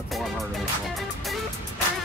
That's a lot harder than this one.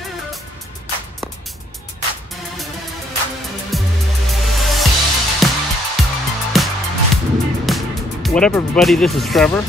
What up, everybody? This is Trevor.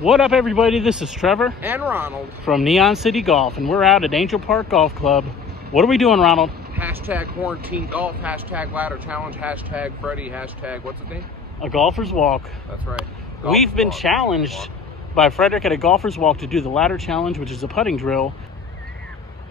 What up, everybody? This is Trevor And Ronald. from Neon City Golf, and we're out at Angel Park Golf Club. What are we doing, Ronald? Hashtag quarantine golf. Hashtag ladder challenge. Hashtag Freddy. Hashtag what's the name? A golfer's walk. That's right. We've been walk. challenged by Frederick at a golfer's walk to do the ladder challenge, which is a putting drill.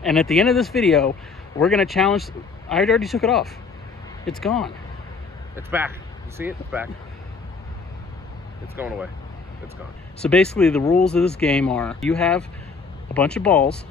And at the end of this video, we're going to challenge. I already took it off. It's gone. It's back. You see it? It's back. It's going away. It's gone. So basically, the rules of this game are you have a bunch of balls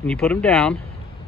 and you put them down.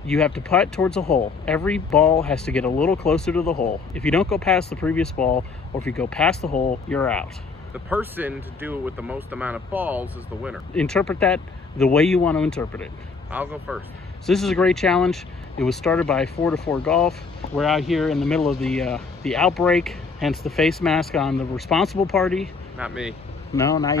You have to putt towards a hole. Every ball has to get a little closer to the hole. If you don't go past the previous ball or if you go past the hole, you're out. The person to do it with the most amount of balls is the winner. Interpret that the way you want to interpret it. I'll go first. So this is a great challenge. It was started by 4 to 4 Golf. We're out here in the middle of the uh, the outbreak, hence the face mask on the responsible party. Not me. No, not I you.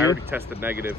I already tested negative.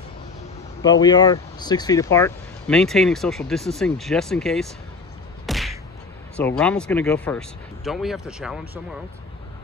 But we are six feet apart, maintaining social distancing just in case. So Ronald's gonna go first. Don't we have to challenge someone else?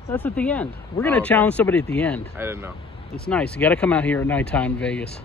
That's at the end. We're gonna Oh, okay. challenge somebody at the end. I didn't know. It's nice. You gotta come out here at nighttime Vegas,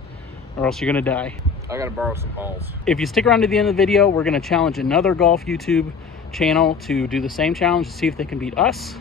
or else you're gonna die. I gotta borrow some balls. If you stick around to the end of the video, we're gonna challenge another golf YouTube channel to do the same challenge to see if they can beat us.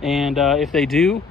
And uh, if they do,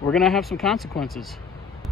we're gonna have some consequences.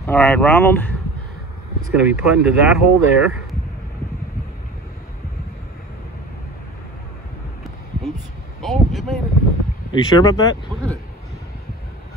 All right, Ronald. It's gonna be put into that hole there. Oops. Oh, it made it. Are you sure about that? Look at it.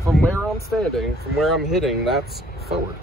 From where I'm standing, from where I'm hitting, that's forward.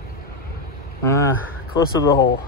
Uh, closer to the hole.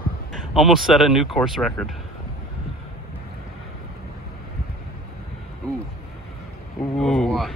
Almost set a new course record. Ooh. That Ooh. lot.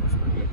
That's pretty good.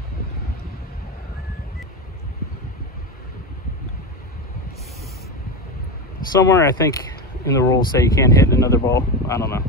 Somewhere, I think, in the rules say you can't hit another ball. I don't know.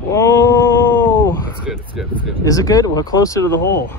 Whoa! That's good. It's good. It's good. Is it good? Well, closer to the hole.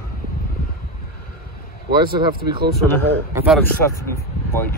Why does it have to be closer to the hole? I thought it just has to be like.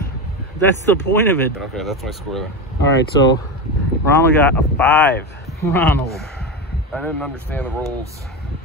That's the point of it. Okay, that's my score then. All right, so Ronald got a five. Ronald, I didn't understand the rules.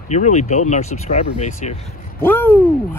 you're really building our subscriber base here. Woo!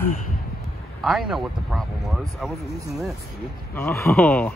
I know what the problem was. I wasn't using this, dude. Oh,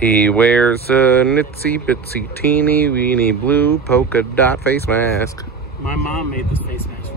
He wears a nitsy bitsy teeny weeny blue polka dot face mask. my mom made this face mask.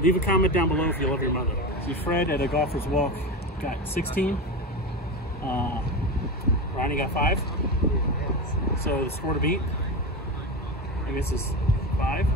Leave a comment down below if you love your mother. See, Fred at a golfer's walk got 16. Uh, Ronnie got five. So the score to beat, I guess is five.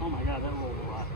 Oh my god, that rolled a lot.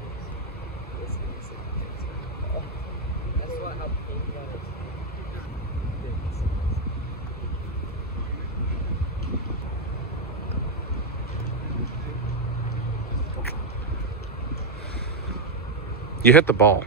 You hit the ball.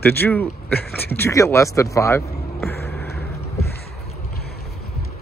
Did you did you get less than five?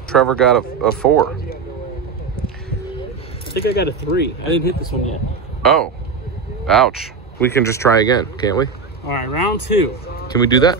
Trevor got a, a four. I think I got a three. I didn't hit this one yet. Oh. Ouch. We can just try again, can't we? All right, round two. Can we do that?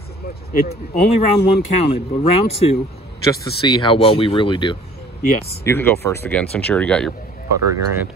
It only round one counted, but round two, Just to see how well we really do. yes. You can go first again since you already got your putter in your hand.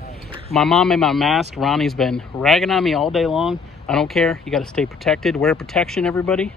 My mom made my mask. Ronnie's been ragging on me all day long. I don't care. You got to stay protected. Wear protection, everybody.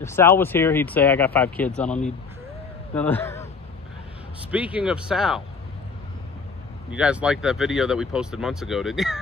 If Sal was here, he'd say, I got five kids. I don't need. Speaking of Sal, you guys liked that video that we posted months ago, didn't you?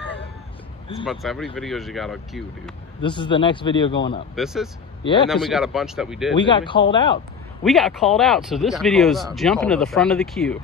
It's months. How many videos you got on queue, dude? this is the next video going up. This is? Yeah, And then we got a bunch that we did. We got called out. We got called out. So this video is called out. Who jumping to the front out? of the queue.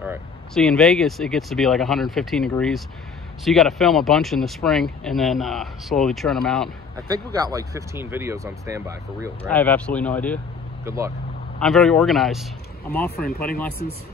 All right. See, in Vegas, it gets to be like 115 degrees. So you got to film a bunch in the spring and then uh, slowly churn them out. I think we got like 15 videos on standby for real, right? I have absolutely no idea. Good luck. I'm very organized. I'm offering putting lessons,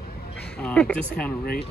uh, discounted rate.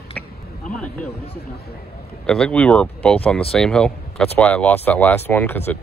I'm on a hill. This is not fair. I think we were both on the same hill. That's why I lost that last one because it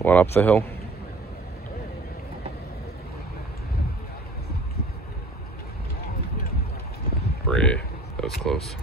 went up the hill. That was close.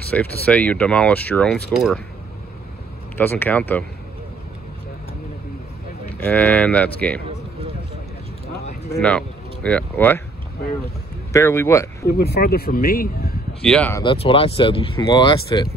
Safe to say you demolished your own score. Doesn't count though. And that's game. No. Yeah. What? Barely. Barely what? It went farther from me. Yeah, that's what I said Well, last hit.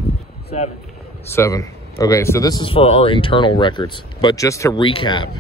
Seven. Seven. Okay, so this is for our internal records. But just to recap,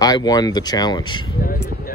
I won the challenge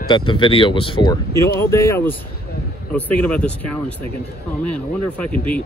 that the video was for. You know, all day I was I was thinking about this challenge, thinking, oh man, I wonder if I can beat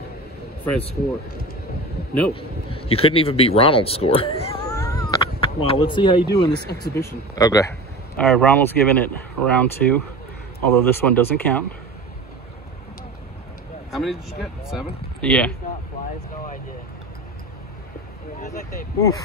Fred's score. No. You couldn't even beat Ronald's score. Well, let's see how you do in this exhibition. okay. All right, Ronald's giving it round two, although this one doesn't count. How many did you get? Seven? Yeah. not flies, no idea. It like they Oof.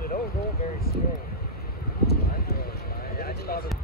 they don't very slow. I just thought it-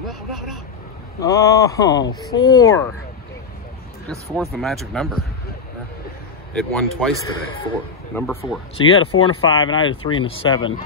No, no, no. Oh, four. Just four's the magic number. It won twice today. Four. Number four. So you had a four and a five, and I had a three and a seven.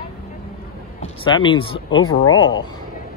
So that means overall,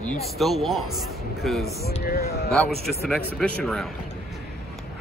You still lost because that was just an exhibition round.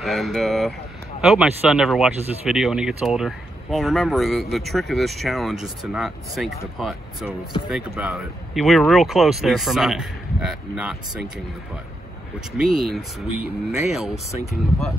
And, uh, I hope my son never watches this video when he gets older. well, remember, the, the trick of this challenge is to not sink the putt. So if you think about it, We were real close there we for a minute. at not sinking the putt, which means we nail sinking the putt.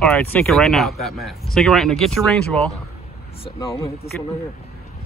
All right, sink it right now. that math. Sink it right now. Get your range ball. So- no, I'm gonna hit this one right here.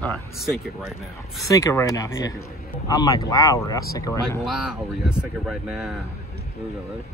All right, Sink it right now. sink it right now. Yeah. Sink it right now. I'm Mike Lowry. I'll sink it right Like now. Mike Lowry, I sink it right now. Here we go, ready?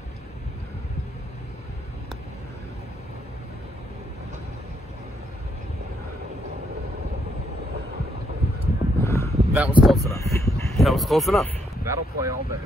That was close enough. That was close enough. That'll play all day.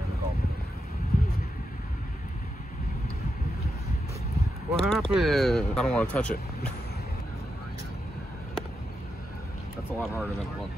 What happened? I don't want to touch it. That's a lot harder than it looked.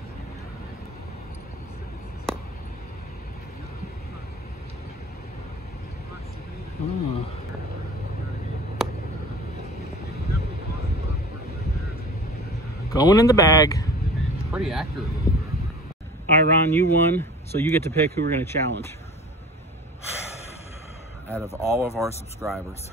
Hmm. Going in the bag. Pretty accurate. All right, Ron, you won, so you get to pick who we're going to challenge. out of all of our subscribers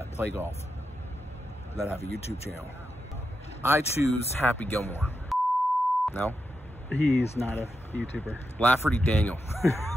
that play golf, that have a YouTube channel, I choose Happy Gilmore. No? He's not a YouTuber. Lafferty Daniel.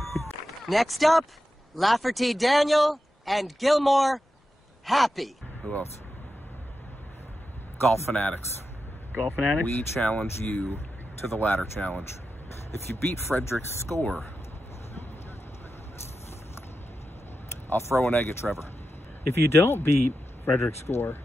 Next up, Lafferty Daniel and Gilmore Happy. Who else? Golf Funatics. Golf Funatics? We challenge you to the ladder challenge. If you beat Frederick's score, I'll throw an egg at Trevor. If you don't beat Frederick's score,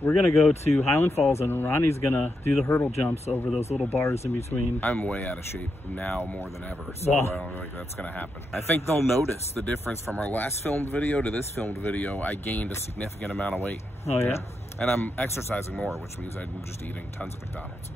we're gonna go to Highland Falls and Ronnie's gonna do the hurdle jumps over those little bars in between. I'm way out of shape now more than ever, so Wow. I don't think that's gonna happen. I think they'll notice the difference from our last filmed video to this filmed video. I gained a significant amount of weight. Oh yeah. And I'm exercising more, which means I'm just eating tons of McDonald's.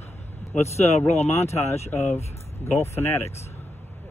Let's uh, roll a montage of golf funatics.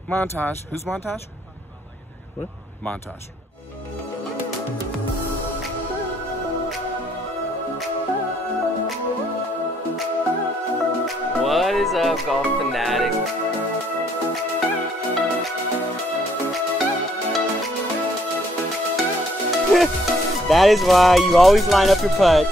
Montage. Who's montage? What? Montage. Is up, golf fanatic? That is why you always line up your putts.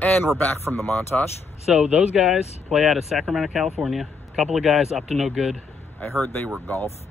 And we're back from the montage. So those guys play out of Sacramento, California. A couple of guys up to no good. I heard they were golf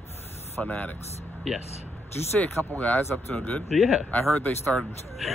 fanatics. Yes. Did you say a couple guys up to no good? Yeah. I heard they started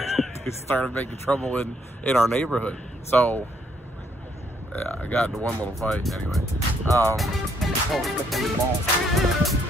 they started making trouble in in our neighborhood. So yeah, I got into one little fight anyway. Um,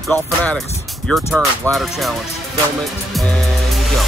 golf funatics, your turn. Ladder challenge. Film it and you go.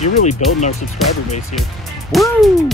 You're really building our subscriber base here. Woo!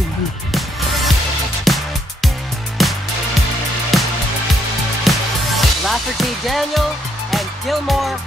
Lafferty Daniel and Gilmore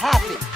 Happy.